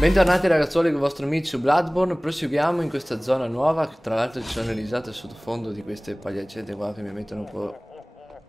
Bentornati ragazzuoli con i vostri amici su Bloodborne, proseguiamo in questa zona nuova, tra l'altro ci sono le risate sottofondo di queste pagliaccette qua che mi mettono un po'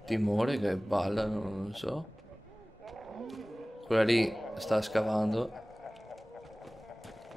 timore, che ballano, non so. Quella lì sta scavando.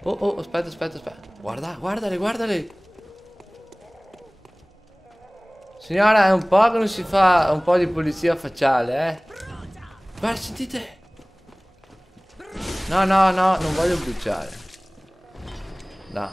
Oh oh, aspetta, aspetta, aspetta. Guarda, guardale, guardale. Signora, è un po' che non si fa un po' di pulizia facciale, eh. Guarda, sentite. No, no, no, non voglio bruciare. No.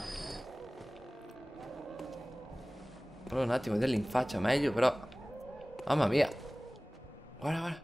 Provo un attimo a vederli in faccia meglio, però... Mamma mia. Guarda, guarda.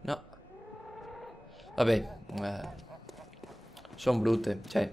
No. Vabbè. Eh, sono brutte, cioè...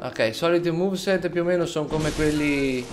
Ok, soliti moveset più o meno sono come quelli...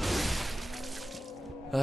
Uh,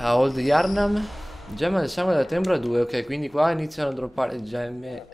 a Old Yarnam. Gemma del sangue della tembra 2, ok, quindi qua iniziano a droppare gemme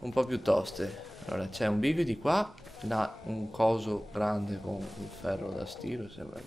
un po' più toste. Allora, c'è un bivio di qua, da un coso grande con un ferro da stiro, sembra.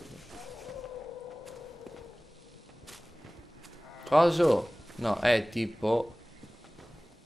Coso? No, è tipo...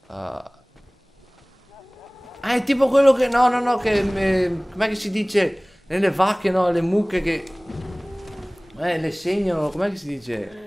Uh... Ah, è tipo quello che... No, no, no, che... Com'è che si dice? Nelle vacche, no, le mucche che... Eh, le segnano, com'è che si dice?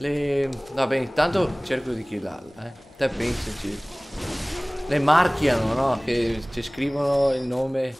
Le... Vabbè, intanto cerco di killarla, eh. Te pensaci. Le marchiano, no? Che ci scrivono il nome...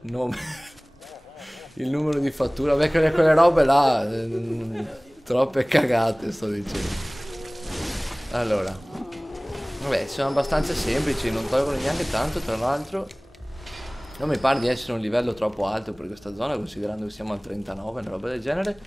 Il nome... il numero di fattura. Vabbè, quelle, quelle robe là... Eh, troppe cagate, sto dicendo. Allora. Vabbè, sono abbastanza semplici, non tolgono neanche tanto, tra l'altro. Non mi pare di essere un livello troppo alto per questa zona, considerando che siamo al 39, una roba del genere.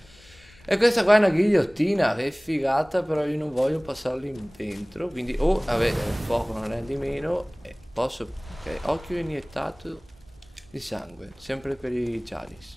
E questa qua è una ghigliottina, che figata, però io non voglio passarli dentro, quindi o oh, vabbè, il fuoco non è di meno, e posso, ok, occhio iniettato di sangue, sempre per i chalice.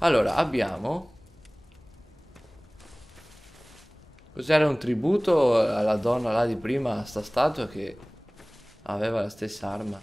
Allora, abbiamo... Cos'era un tributo alla donna là di prima, sta statua che aveva la stessa arma.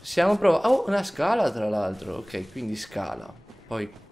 Siamo provando... Oh, una scala tra l'altro, ok, quindi scala. Poi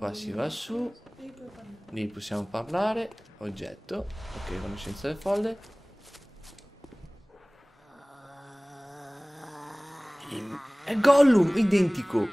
Qua si va su. Lì possiamo parlare. Oggetto. Ok, conoscenza del folle. È Gollum, identico.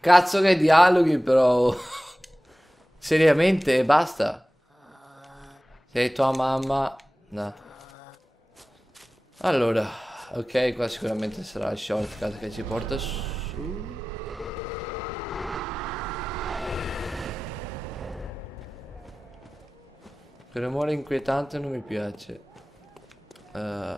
Cazzo che dialoghi però. Seriamente, basta. Sei tua mamma. No. Allora. Ok, qua sicuramente sarà il shortcut che ci porta su. Quel rumore inquietante non mi piace. Uh,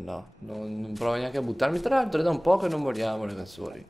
no, non, non, provo neanche a buttarmi. Tra l'altro da un po' che non moriamo ragazzuoli.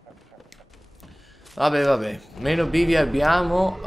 Vabbè, vabbè. Meno bivi abbiamo.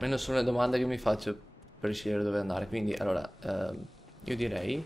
Meno sono le domande che mi faccio per scegliere dove andare. Quindi, allora, ehm, io direi...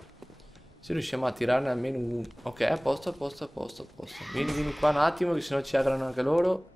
Se riusciamo a tirarne almeno un... Ok, a posto, a posto, a posto, a posto. Vieni, vieni qua un attimo, che sennò ci aggranano anche loro.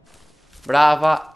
Brava.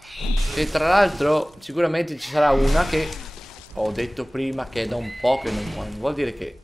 E tra l'altro, sicuramente ci sarà una che... Ho detto prima che è da un po' che non muoio. Vuol dire che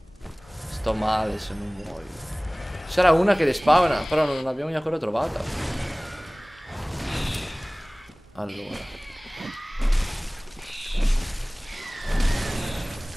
sto male se non muoio. Ci sarà una che le spawna, però non l'abbiamo ancora trovata. Allora.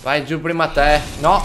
Vai giù prima te. No.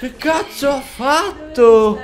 Che cazzo ha fatto?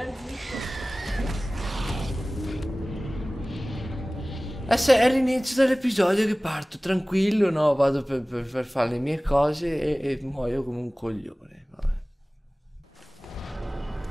Eh, se è l'inizio dell'episodio che parto tranquillo, no? Vado per, per, per fare le mie cose e, e, muoio come un coglione. Vabbè.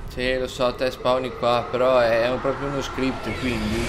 Sì, lo so, te spawni qua, però è, è proprio uno script, quindi...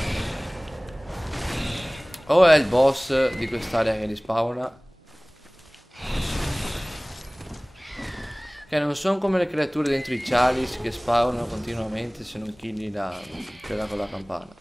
O è il boss di quest'area che li spawna Che non sono come le creature dentro i chalice che spawnano continuamente se non killi la, quella con la campana.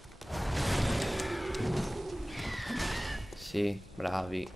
Sì, bravi.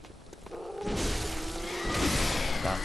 Da.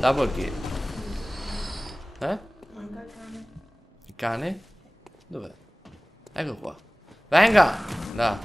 Double kill. Eh? Manca il cane. Il cane? Dov'è? Ecco qua. Venga! Da.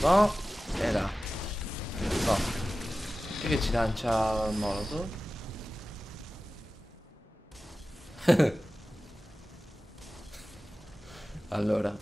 No. E là. No. Chi che ci lancia il molotov? Allora.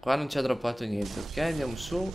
Qua non ci ha droppato niente, ok? Andiamo su.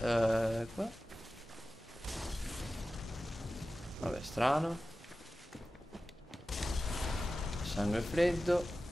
Eh, qua. Vabbè, strano. Sangue freddo.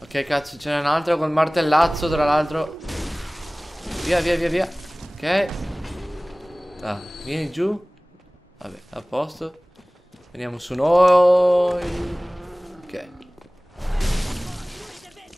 Ok, cazzo, ce n'è un altro col martellazzo, tra l'altro. Via, via, via, via. Ok. Ah, vieni giù. Vabbè, a posto. Veniamo su noi. Ok.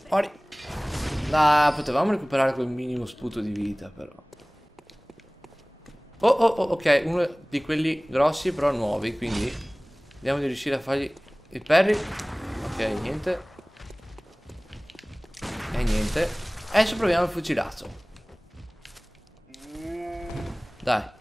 Ori. Ah, potevamo recuperare quel minimo sputo di vita, però. Oh, oh, oh, ok. Uno di quelli grossi, però nuovi, quindi... Vediamo di riuscire a fargli il parry. Ok, niente. E niente. Adesso proviamo il fucilazzo. Dai.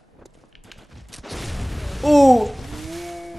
Uh!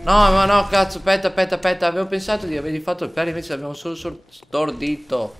No, ma no, cazzo, aspetta, aspetta, aspetta. Avevo pensato di avergli fatto il parry, invece l'abbiamo solo stordito.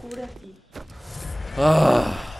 Curati. Ah.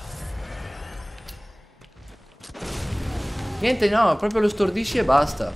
Niente, no, proprio lo stordisci e basta.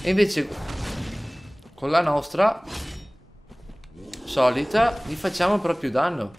E invece con la nostra solita gli facciamo proprio danno.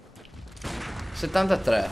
73.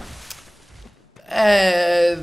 Eh,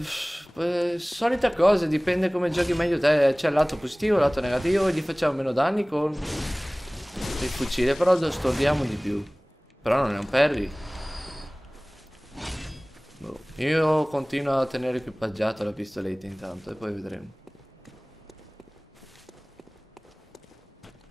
eh, solita cosa, dipende come giochi meglio te. C'è il lato positivo, il lato negativo e gli facciamo meno danni con il fucile, però lo stordiamo di più. Però non è un parry. Boh. Io continuo a tenere equipaggiato la pistoletta intanto e poi vedremo.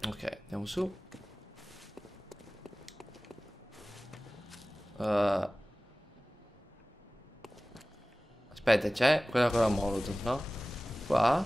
Ok, andiamo su. Uh. Aspetta, c'è quella con la molotov, no? Qua.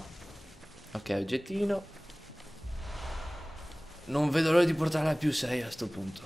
Ok, oggettino. Non vedo l'ora di portarla a più 6 a sto punto.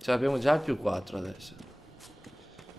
Ce l'abbiamo già al più 4 adesso.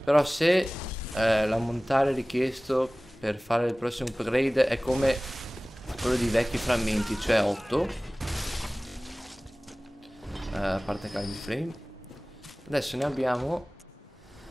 Però se eh, l'ammontare richiesto per fare il prossimo upgrade è come quello di vecchi frammenti, cioè 8. Eh, a parte cali di frame. Adesso ne abbiamo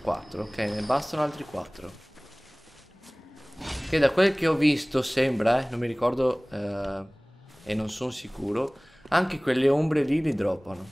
4, ok, ne bastano altri 4. Che da quel che ho visto sembra, eh, non mi ricordo eh, e non sono sicuro, anche quelle ombre lì li droppano.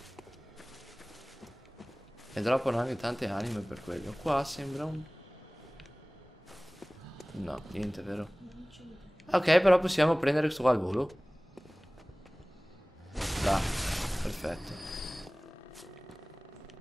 E droppano anche tante anime per quello. Qua sembra un... No, niente, vero? Ok, però possiamo prendere questo qua al volo. Là, perfetto.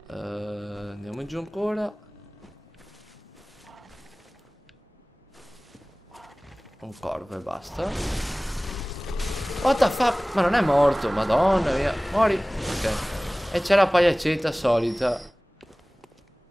Uh, andiamo giù ancora. Un corpo e basta. What the fuck? Ma non è morto, madonna mia. Mori. Ok. E c'è la pagliaccetta solita.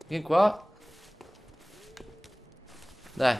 Vieni qua. Dai.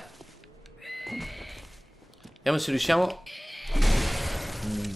Vediamo se riusciamo. Mm.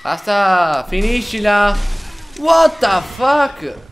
Basta, finiscila. What the fuck?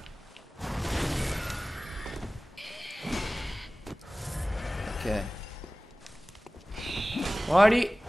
Muori.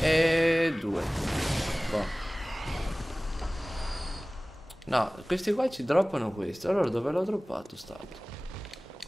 E due. Boh. No, questi qua ci droppano questo. Allora dove l'ho droppato stato?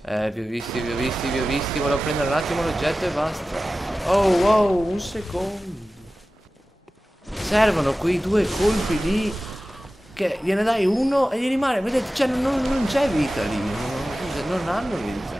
Eh, vi ho visti, vi ho visti, vi ho visti. Volevo prendere un attimo l'oggetto e basta. Oh, wow, un secondo. Servono quei due colpi lì. Che gliene dai uno e gli rimane. Vedete, cioè non, non c'è vita lì. Non, non hanno vita.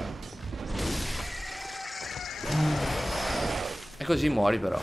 Così muori però.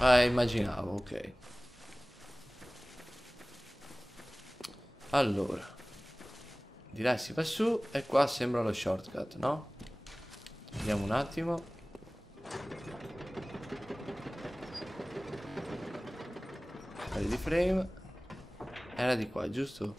Eh, immaginavo, ok. Allora. Di là si va su e qua sembra lo shortcut, no? Vediamo un attimo. Cari di frame. Era di qua, giusto?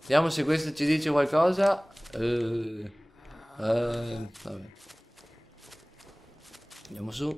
Vediamo se questo ci dice qualcosa. Uh, uh, vabbè. Andiamo su.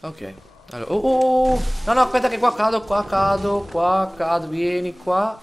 Ok. Allora, oh, oh, oh, no, no, aspetta che qua cado, qua cado, qua cado, vieni qua.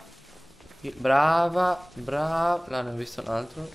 Brava, brava. Là ne ho visto un altro.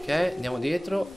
Ok, andiamo dietro.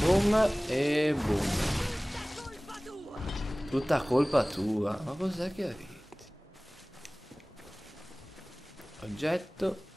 Boom e boom. Tutta colpa tua. Ma cos'è che avete? Oggetto.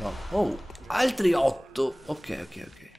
No. Oh, altri otto. Ok, ok, ok.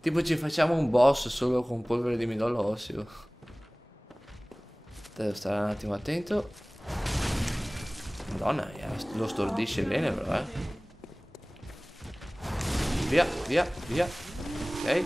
Tipo ci facciamo un boss solo con polvere di midollo osseo. Devo stare un attimo attento. Madonna, eh, lo stordisce bene però, eh. Via, via, via. Ok.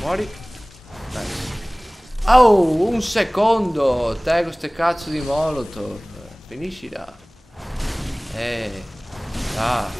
Muori. Nice. Oh, un secondo! Te con ste cazzo di molotov. Finiscila. Eh. Ah.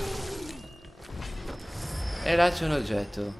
E là c'è un oggetto.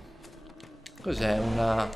Cos'è? Una...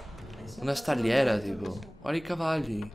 Una stalliera tipo. Guarda i cavalli.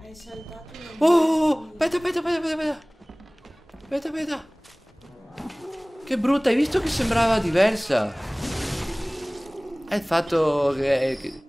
Oh! Aspetta, aspetta, aspetta, aspetta, aspetta. Aspetta, aspetta. Che brutta, hai visto che sembrava diversa? È il fatto che... che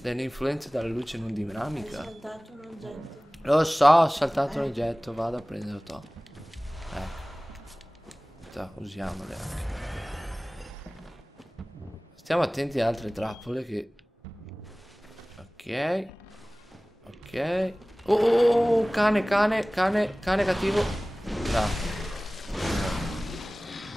delle influenze dalla luce non dinamica. Hai saltato un oggetto. Lo so, ho saltato un oggetto, vado a prenderlo. Ecco. Già, usiamole anche. Stiamo attenti a altre trappole che... Ok. Ok. Oh, oh, oh, oh, cane, cane, cane, cane cattivo. Là.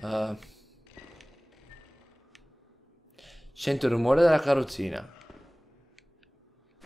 Uh, sento il rumore della carrozzina.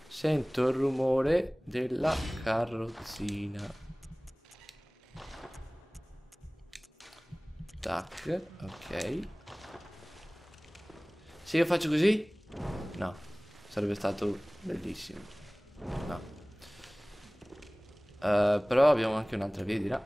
Sento il rumore della carrozzina. Tac, ok. Se io faccio così? No, sarebbe stato bellissimo. No. Uh, però abbiamo anche un'altra via di là.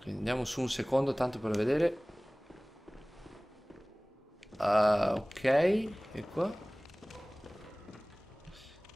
Quindi andiamo su un secondo tanto per vedere. Uh, ok, e qua?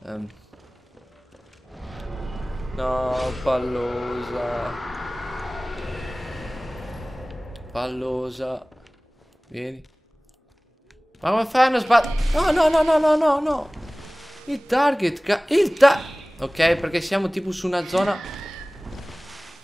Um. No, pallosa. Pallosa. Vieni. Ma come fai a non sbagliare? No, no, no, no, no, no, no. Il target, il ta... Ok, perché siamo tipo su una zona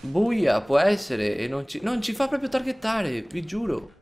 buia, può essere, e non ci, non ci fa proprio targettare, vi giuro.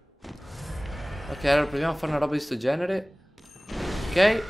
Ok, allora proviamo a fare una roba di sto genere. Ok.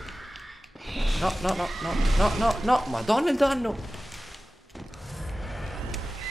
No, no, no, no, no, no, no. Madonna il danno.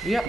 Via.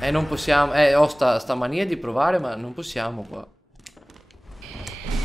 Eh, non possiamo. Eh, ho sta, sta mania di provare, ma non possiamo qua.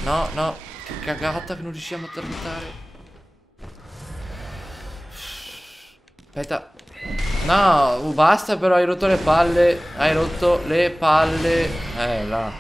No, no. Che cagata che non riusciamo a targetare. Aspetta. No, uh, basta però, hai rotto le palle. Hai rotto le palle. Eh, là.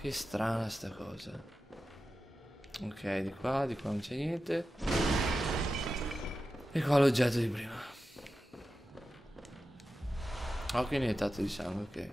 Che strana sta cosa. Ok, di qua, di qua non c'è niente. E qua l'oggetto di prima. Ok, iniettato di sangue, ok.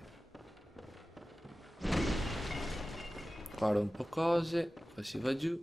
Qua un po' cose. Qua si va giù.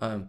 Ah.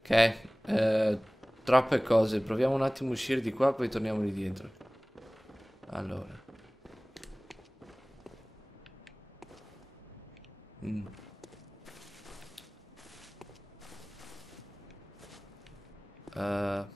Ok, eh, troppe cose. Proviamo un attimo a uscire di qua, poi torniamo lì dietro. Allora. Mm. Uh,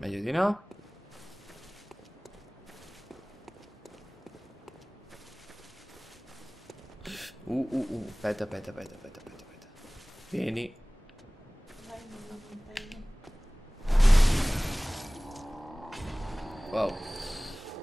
meglio di no. Uh, uh, uh, aspetta, aspetta, aspetta, aspetta, aspetta, aspetta. Vieni. Wow.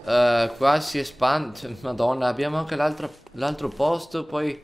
Uh, qua si espande. Madonna, abbiamo anche l'altro posto. Poi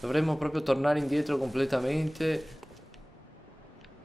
dovremmo proprio tornare indietro completamente.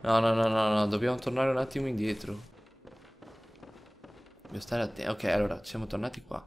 No, no, no, no, no. Dobbiamo tornare un attimo indietro. Devo stare attento. Ok, allora, siamo tornati qua.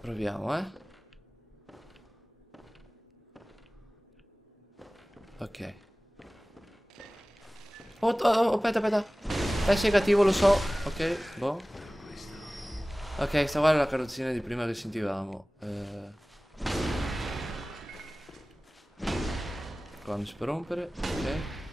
Proviamo, eh. Ok. Oh, oh, oh, aspetta, aspetta. È segativo, lo so. Ok, boh. Ok, sta qua la carrozzina di prima che sentivamo. Eh... Qua non si può rompere. Ok.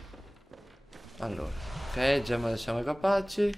Allora. Ok, gemma siamo capaci.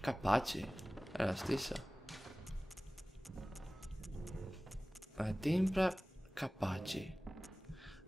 Capaci? È la stessa. Eh, tempra capaci.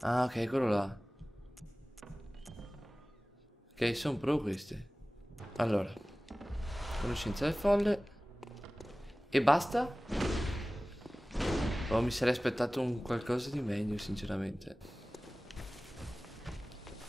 Ah, ok, quello là. Ok, sono pro queste. Allora. Conoscenza del folle. E basta? Oh, mi sarei aspettato un qualcosa di meglio, sinceramente.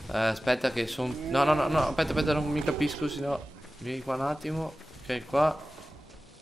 Eh, aspetta che sono... No, no, no, no, aspetta, aspetta, non mi capisco, sennò... Vieni qua un attimo. Ok, qua.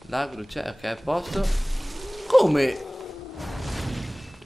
L'agro c'è, ok, a posto. Come?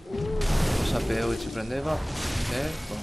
Lo sapevo che ci prendeva. Ok, qua.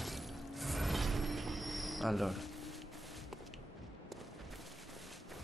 Allora.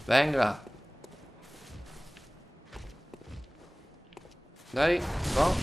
Venga. Dai, no.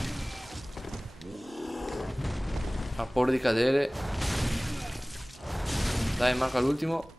Ha paura di cadere. Dai, manca l'ultimo.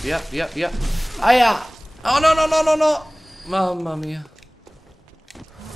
Via, via, via. Aia! Oh no, no, no, no, no! Mamma mia.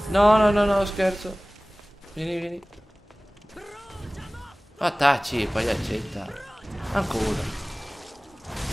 No, no, no, no, scherzo. Vieni, vieni. Ah, taci, pagliaccetta. Ancora.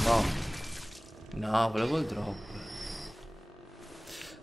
No. No, volevo il drop.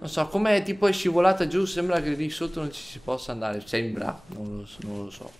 Non so, come tipo è scivolata giù, sembra che lì sotto non ci si possa andare. Sembra, non lo, non lo so.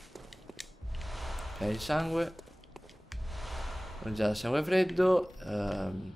Ok, il sangue. Il sangue freddo. Um,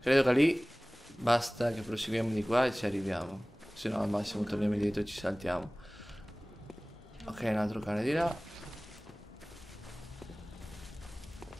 credo che lì basta che proseguiamo di qua e ci arriviamo. Se no al massimo torniamo indietro e ci saltiamo. Ok, un altro cane di là.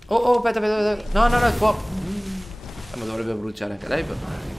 Oh, oh, aspetta, aspetta, aspetta. No, no, no, è fuoco. Eh, ma dovrebbe bruciare anche lei per male.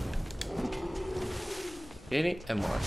Vieni e muori.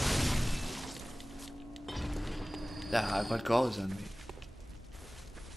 Dai, qualcosa almeno.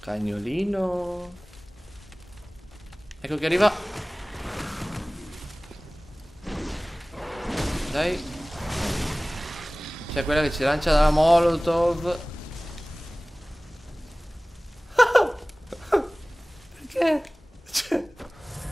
Cagnolino. Ecco che arriva. Dai. C'è quella che ci lancia dalla molotov. Perché? Cioè,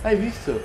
hai visto?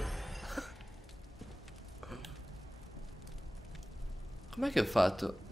Com'è che ho fatto?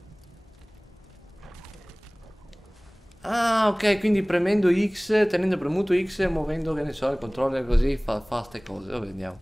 Ah, ok, quindi premendo X, tenendo premuto X e muovendo, che ne so, il controller così fa, fa ste cose. Lo vediamo.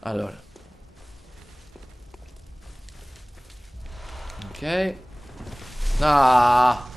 Allora. Ok. Ah.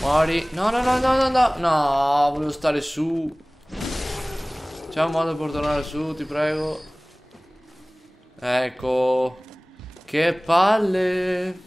Muori. No, no, no, no, no, no. No, volevo stare su. C'è un modo per tornare su, ti prego. Ecco. Che palle.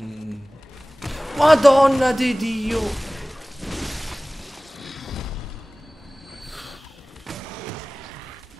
Mm. Madonna di Dio!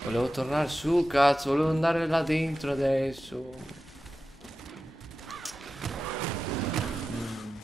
Volevo tornare su, cazzo, volevo andare là dentro adesso. Mm.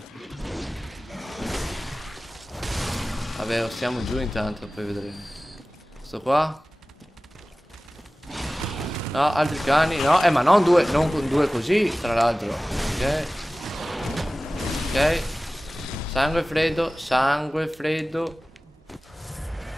Vabbè, stiamo giù intanto, poi vedremo. Sto qua. No, altri cani, no, eh ma non due, non con due così, tra l'altro. Ok. Sangue freddo, sangue freddo.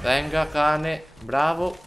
Venga cane, bravo.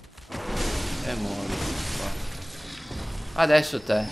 E muori. Adesso te.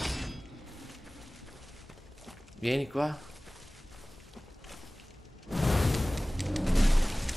Vieni qua.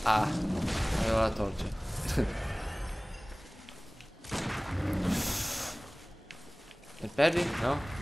Ah, avevo la torcia. Il Perry? No?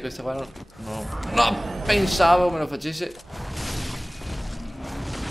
Ok, questa qua non... No, no, pensavo me lo facesse...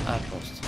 A posto.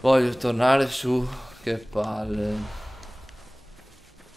Voglio tornare su, che palle.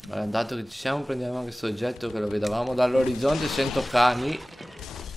Allora, dato che ci siamo, prendiamo questo oggetto che lo vedevamo dall'orizzonte, sento cani.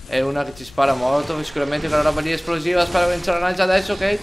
E una che ci spara molotov, sicuramente quella roba lì esplosiva, spara che la lancia adesso, ok?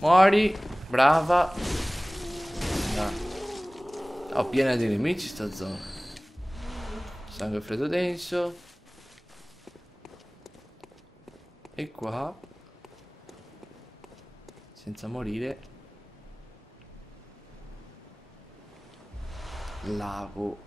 Muori, brava. No. Oh, piena di nemici sta zona. Sangue freddo denso. E qua. Senza morire. Lago.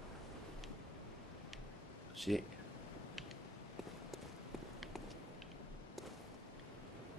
Sì.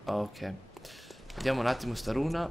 Ok. Vediamo un attimo sta runa.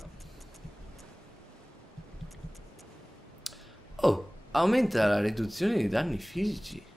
Oh, aumenta la riduzione di danni fisici.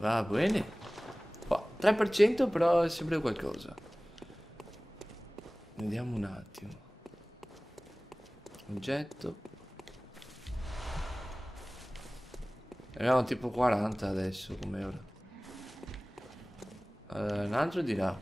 Va bene. Oh, 3% però è sempre qualcosa. Vediamo un attimo. Oggetto. Abbiamo tipo 40 adesso come ora. Uh, un altro di là.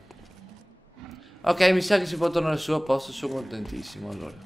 Ok, mi sa che si può tornare su a posto, sono contentissimo allora.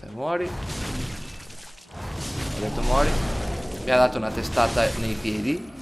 Te muori. Ho detto muori. Mi ha dato una testata nei piedi.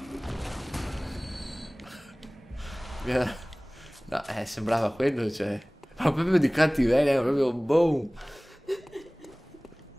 No, eh, sembrava quello, cioè. Ma proprio di cattiveria, proprio boom.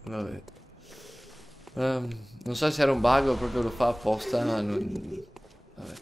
Vabbè. Um, non so se era un bug o proprio lo fa apposta, non... Vabbè.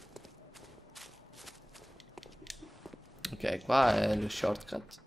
Ok, qua è lo shortcut.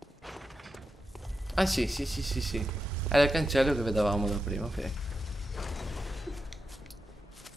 Ah sì, sì, sì, sì, sì. È il cancello che vedevamo da prima, ok.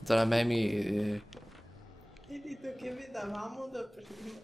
Tra me mi... Eh... Hai detto che vedevamo da prima.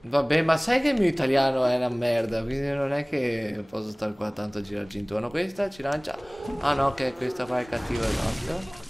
Vabbè, ma sai che il mio italiano è una merda, quindi non è che posso stare qua tanto a girarci intorno. Questa ci lancia... Ah no, ok, questa qua è cattiva e basta.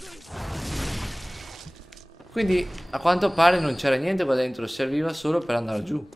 Quindi, a quanto pare non c'era niente qua dentro, serviva solo per andare giù.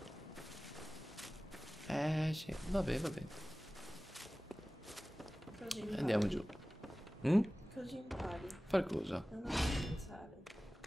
Eh, sì, vabbè, vabbè. Andiamo giù. Mm? Impari. Far cosa? Non pensare.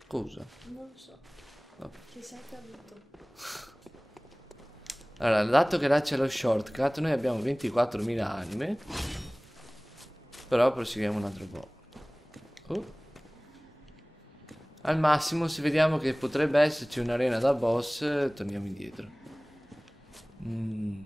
Cosa? Non lo so. Vabbè. Che sei caduto. Allora, dato che là c'è lo shortcut, noi abbiamo 24.000 anime. Però proseguiamo un altro po'. Oh. Al massimo, se vediamo che potrebbe esserci un'arena da boss, torniamo indietro. Mm.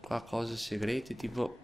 Qua cose segrete, tipo...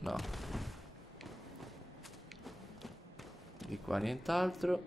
No. Di qua nient'altro.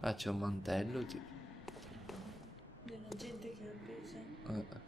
Ah, c'è un mantello, tipo. Della gente che ha preso. Eh.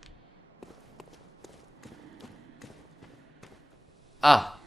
Ah!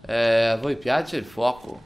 Eh, a voi piace il fuoco?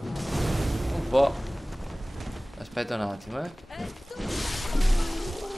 Un po'. Aspetta un attimo, eh.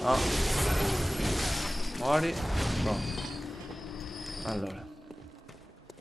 No. Muori. No. Allora.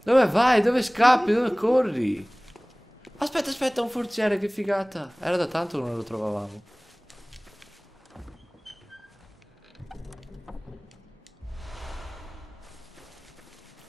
Dove vai? Dove scappi? Dove corri? Aspetta, aspetta, un forziere, che figata. Era da tanto che non lo trovavamo.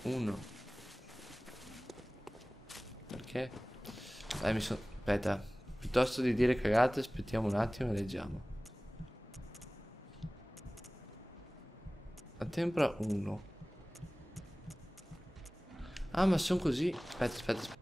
Uno. Perché? Dai, mi sono... Aspetta. Piuttosto di dire cagate, aspettiamo un attimo e leggiamo. A tempra 1. Ah, ma sono così. Aspetta, aspetta, aspetta.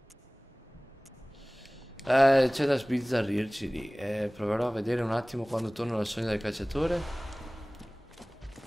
Eh, c'è da sbizzarrirci lì. Eh, proverò a vedere un attimo quando torno al sogno del cacciatore.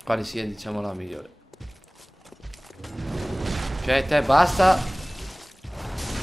Quale sia, diciamo, la migliore. Cioè, te basta.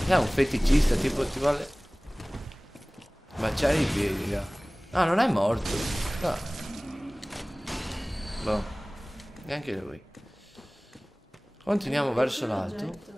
È un feticista, tipo, ti vuole... Baciare i piedi, là. Ah, non è morto. No. Boh. Neanche lui. Continuiamo verso l'alto.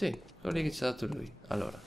Sì, quello lì che ci ha dato lui. Allora.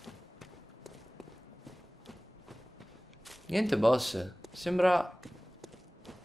Niente boss. Sembra...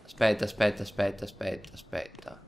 Aspetta, aspetta, aspetta, aspetta, aspetta.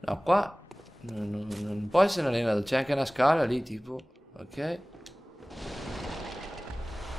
No, qua... Non, non, non può essere un'arena, c'è anche una scala lì, tipo... Ok.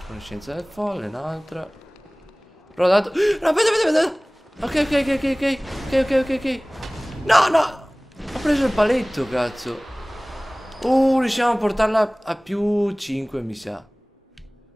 Conoscenza del folle, un'altra. Però dato... No, aspetta, aspetta, aspetta! Ok, ok, ok, ok, ok, ok, ok, ok. No, no! Ho preso il paletto, cazzo. Uh, riusciamo a portarla a più 5, mi sa.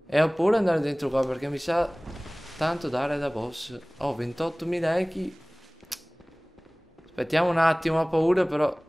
E ho di andare dentro qua perché mi sa tanto dare da boss. Oh, 28.000 echi. Aspettiamo un attimo, ho paura però.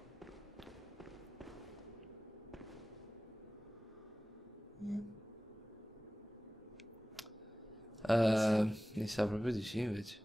Uh, mi sa proprio di sì invece.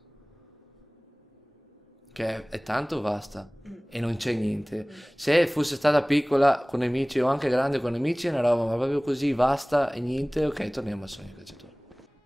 Che è, tanto vasta mm. e non c'è niente. Se fosse stata piccola con nemici o anche grande con nemici è una roba, ma proprio così vasta e niente, ok, torniamo al sogno cacciatore.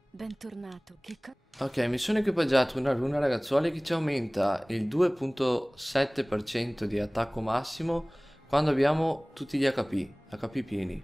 Bentornato, che Ok, mi sono equipaggiato una luna ragazzuoli che ci aumenta il 2.7% di attacco massimo quando abbiamo tutti gli HP, HP pieni.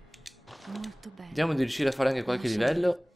Molto bene. Vediamo di riuscire a fare anche qualche livello.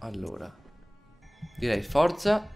Allora, direi forza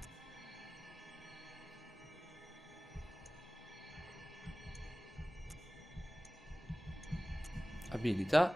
abilità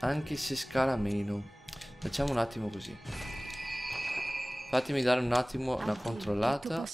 anche se scala meno facciamo un attimo così Fatemi dare un attimo una controllata.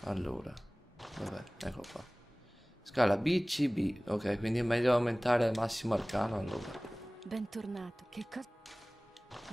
Allora, vabbè, ecco qua. Scala B, C, B. Ok, quindi è meglio aumentare al massimo arcano allora. Bentornato. Che cosa...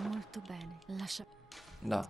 Molto bene. Lascia... No.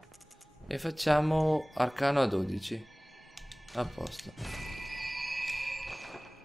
E facciamo arcano a 12. A posto.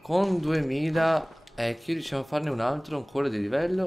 Con 2000 echi riusciamo a farne un altro ancora di livello.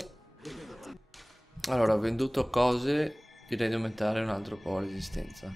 Allora, ho venduto cose, direi di aumentare un altro po' la resistenza.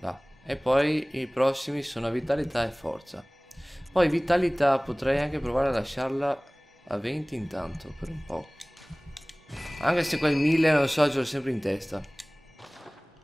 Là. E poi i prossimi sono vitalità e forza. Poi vitalità potrei anche provare a lasciarla a 20 intanto, per un po'. Anche se quel 1000 non so, ce l'ho sempre in testa.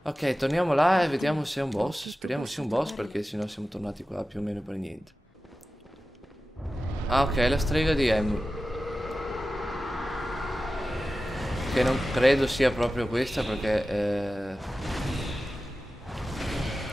Ok, torniamo là e vediamo se è un boss. Speriamo sia un boss perché sennò siamo tornati qua più o meno per niente. Ah, ok, la strega di M. Che non credo sia proprio questa perché... Eh...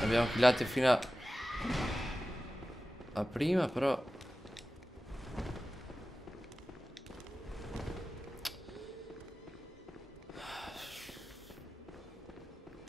Abbiamo killate fino a... a prima, però...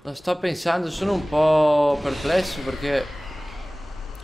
Lo sto pensando, sono un po' perplesso perché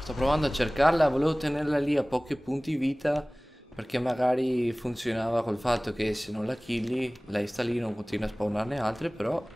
sto provando a cercarla, volevo tenerla lì a pochi punti vita perché magari funzionava col fatto che se non la killi lei sta lì, non continua a spawnarne altre, però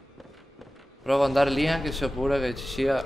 provo ad andare lì anche se ho paura che ci sia...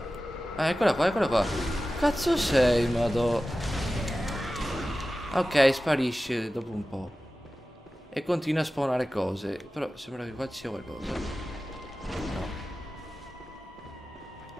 Ah, eccola qua, eccola qua. Cazzo sei, madò. Ok, sparisce dopo un po'. E continua a spawnare cose, però sembra che qua ci sia qualcosa. No.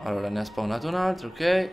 Allora ne ha spawnato un altro, ok.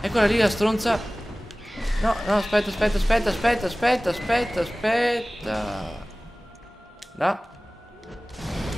Eccola lì la stronza. No, no, aspetta, aspetta, aspetta, aspetta, aspetta, aspetta, aspetta. No.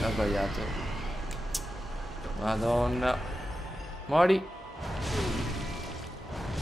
Ho sbagliato. Madonna. Mori.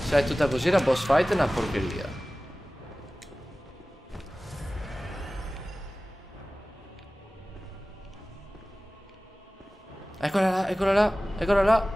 Se è tutta così la boss fight è una porcheria. Eccola là, eccola là, eccola là.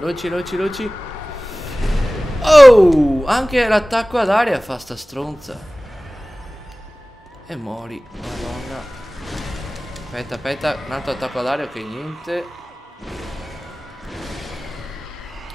Luci, luci, luci. Oh! Anche l'attacco ad aria fa sta stronza. E mori. Madonna. Aspetta, aspetta. Un altro attacco ad aria, ok, niente.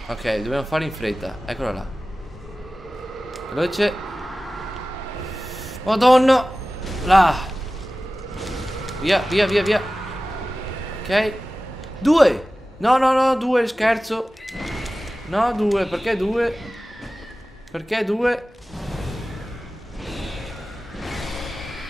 Ok, dobbiamo fare in fretta. Eccola là. Veloce. Madonna. Là. Via, via, via, via. Ok. Due. No, no, no, due, scherzo. No, due, perché due? Perché due?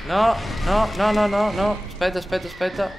No, no, no, no, no, no. Aspetta, aspetta, aspetta.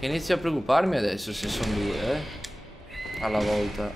Che inizio a preoccuparmi adesso se sono due, eh. Alla volta.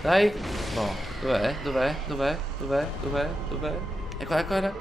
Dai. No. Dov'è? Dov'è? Dov'è? Dov'è? Dov'è? Dov'è? Ecco, ecco, ecco.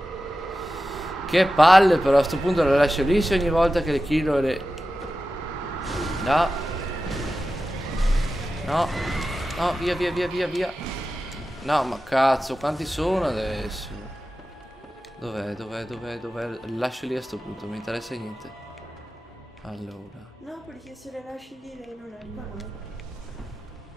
Che palle, però a sto punto le lascio lì se ogni volta che le killo le... No. No. No, via, via, via, via, via. No, ma cazzo, quanti sono adesso? Dov'è, dov'è, dov'è, dov'è? Lascio lì a sto punto, non mi interessa niente. Allora. No, perché se le lasci lì lei non è il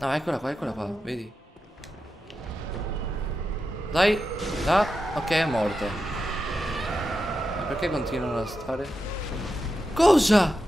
No, eccola qua, eccola qua, vedi? Dai, là, ok, è morta. Ma perché continuano a stare? Cosa?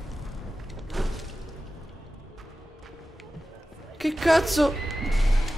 Che cazzo?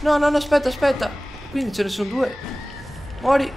No, no, no, aspetta, aspetta. Quindi ce ne sono due. Muori.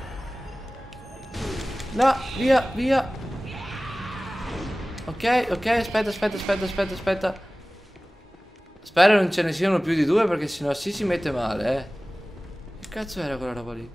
Là, via, via. Ok, ok, aspetta, aspetta, aspetta, aspetta, aspetta. Spero non ce ne siano più di due perché sennò si si mette male, eh. Che cazzo era quella roba lì?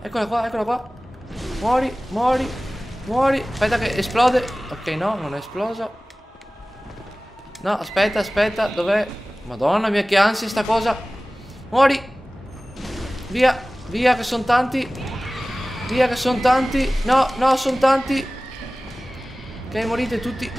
Eccola qua, eccola qua. Muori, muori, muori. Aspetta che esplode. Ok, no, non è esplosa. No, aspetta, aspetta, dov'è? Madonna mia, che ansia sta cosa. Muori. Via, via che sono tanti. Via che sono tanti. No, no, sono tanti. Ok, morite tutti.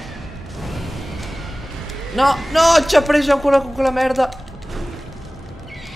No, no, ci ha preso ancora con quella merda.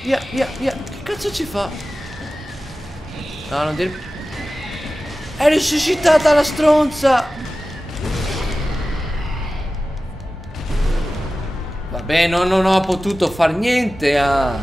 Via, via, via. Che cazzo ci fa? No, non dire... È risuscitata la stronza! Vabbè, no, non ho potuto far niente, ah.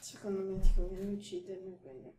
secondo me ti conviene uccidermi, quindi...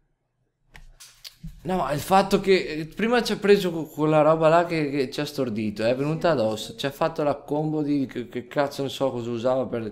No, il fatto che eh, prima ci ha preso quella roba là che, che ci ha stordito, è venuta addosso, ci ha fatto la combo di che, che cazzo ne so cosa usava per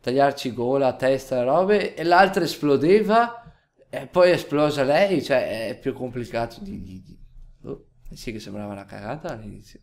tagliarci gola, testa robe, e l'altra esplodeva e poi è esplosa lei, cioè è più complicato di... di, di- Oh, sì che sembrava una cagata all'inizio.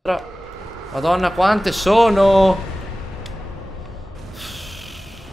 Però... Madonna quante sono!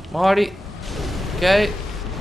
Mori. Ok.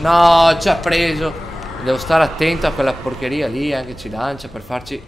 No, ci ha preso. Devo stare attento a quella porcheria lì Anche eh, ci lancia per farci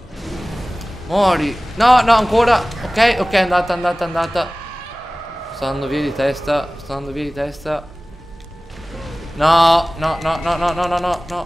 Mori No, no, ancora Ok, ok, andata, andata, andata Sto andando via di testa Sto andando via di testa No, no, no, no, no, no, no, no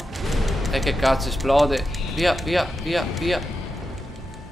E che cazzo esplode Via, via, via, via.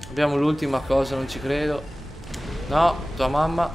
Abbiamo l'ultima cosa, non ci credo. No, tua mamma.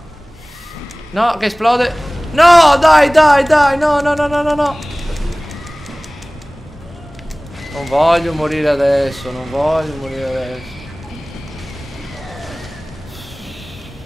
No, che esplode. No, dai, dai, dai. No, no, no, no, no, no. Non voglio morire adesso, non voglio morire adesso.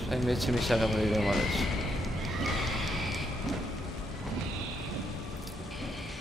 E invece mi sa che moriremo adesso.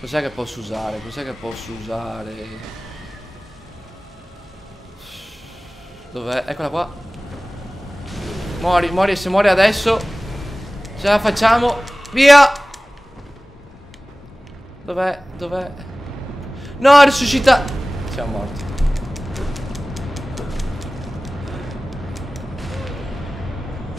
Cos'è che posso usare? Cos'è che posso usare? Dov'è? Eccola qua. Muori, muori, se muori adesso Ce la facciamo Via Dov'è? Dov'è? No, risuscita Siamo morti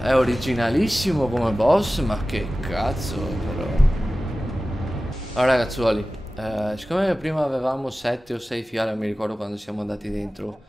È originalissimo come boss Ma che cazzo però Allora ragazzuoli eh, siccome prima avevamo 7 o 6 fiale, mi ricordo quando siamo andati dentro.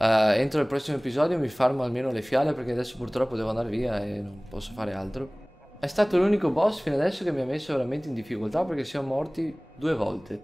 eh, entro il prossimo episodio mi farmo almeno le fiale perché adesso purtroppo devo andare via e non posso fare altro. È stato l'unico boss fino adesso che mi ha messo veramente in difficoltà perché siamo morti due volte.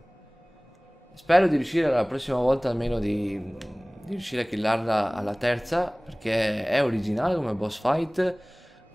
Spero di riuscire la prossima volta almeno di, di riuscire a killarla alla terza perché è originale come boss fight.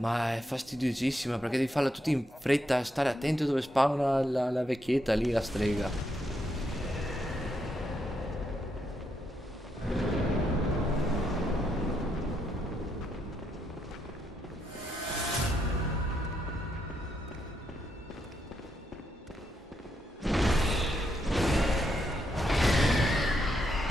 Ma è fastidiosissima perché devi farla tutti in fretta, stare attento dove spawna la, la vecchietta lì, la strega.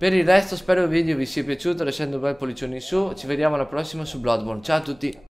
Per il resto spero il video vi sia piaciuto, lasciando un bel pollicione in su, ci vediamo alla prossima su Bloodborne, ciao a tutti!